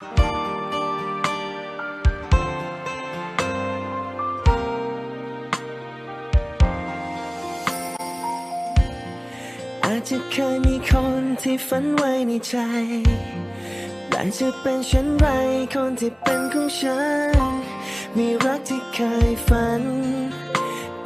อาจจะเคยมีคนที่ฝันไว้ในใจ แต่จะเป็นเช่นไรคนที่เป็นของฉัน มีรักที่เคยฝัน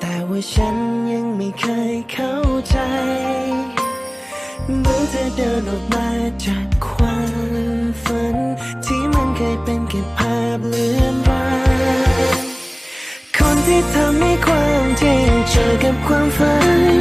แต่ว่าฉันยังไม่เคยเข้าใจ เมื่อเธอเดินออกมาจากความฝัน ที่มันเคยเป็นแค่ภาพเลือนรางคนที่ทำให้ความจริงเจอกับความฝัน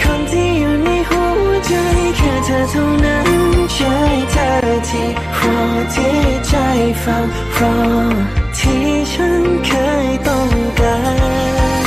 คนที่อยู่ในหัวใจแค่เธอเท่านั้นใช่เธอที่รอที่ใจเฝ้ารอที่ฉันเคยต้องการ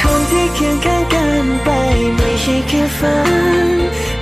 คนที่เคียงข้างกันไปไม่ใช่แค่ฝัน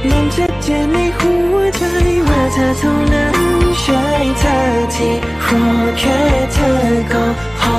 มันชัดเจนในหัวใจว่าเธอเท่านั้นใช่เธอที่รอแค่เธอก็พอ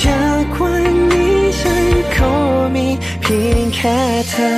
จากวันนี้ฉันขอมีเพียงแค่เธอ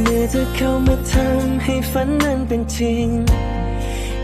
เมื่อเธอเข้ามาทำให้ฝันนั้นเป็นจริง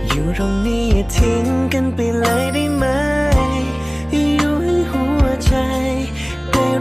อยู่ตรงนี้อย่าทิ้งกันไปเลยได้ไหม อยู่ให้หัวใจ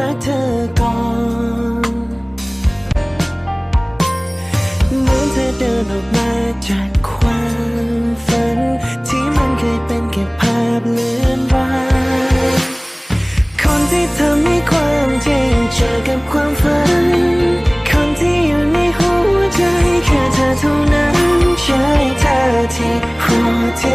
รักเธอก่อนเหมือนเธอเดินออกมาจาก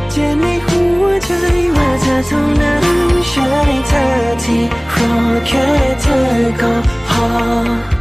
ดเจนในหัวใจว่าเธอเท่านั้นใช่เธอที่รอแค่เธอก็พอ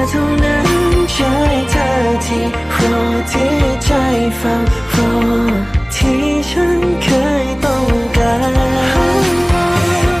เธอเท่านั้นใช่เธอที่รอที่ใจเฝ้ารอที่ฉันเคยต้องการ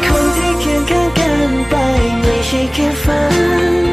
คนที่เคียงข้างกันไปไม่ใช่แค่ฝัน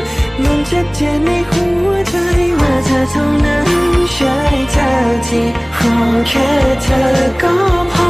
มันชัดเจนในหัวใจว่าเธอเท่านั้นใช่เธอที่รอแค่เธอก็พอ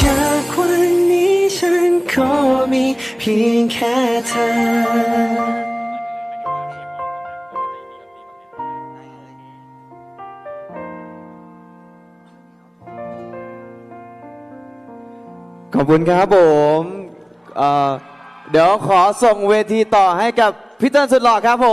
จากวันนี้ฉันขอมีเพียงแค่เธอ ขอบคุณครับผมเอ่อเดี๋ยวขอส่งเวทีต่อให้กับพี่เติ้ลสุดหล่อครับผ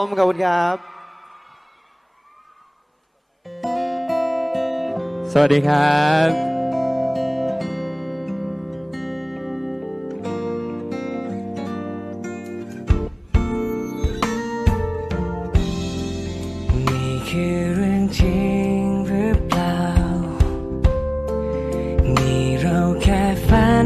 ม ขอบคุณครับ สวัสดีครับ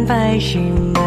ไปใช่ไหม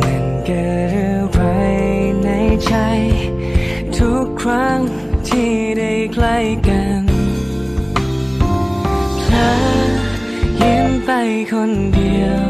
มันเกิดอะไรในใจ ทุกครั้งที่ได้ใกล้กันเพลอยิ้มไปคนเดียว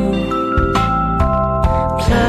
เพลอ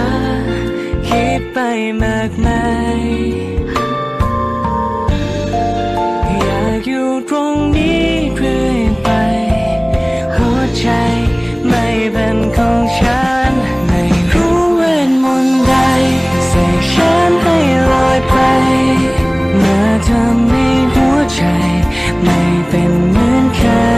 คิดไปมากมาย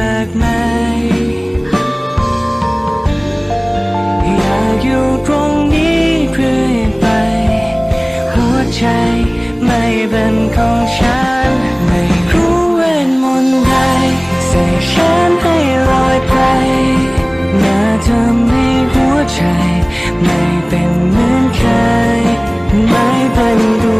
มากมาย